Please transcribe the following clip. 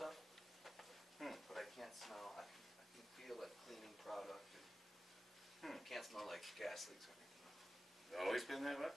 stuff. Hmm. But I can't smell, I gas leaks or anything. Always been that way?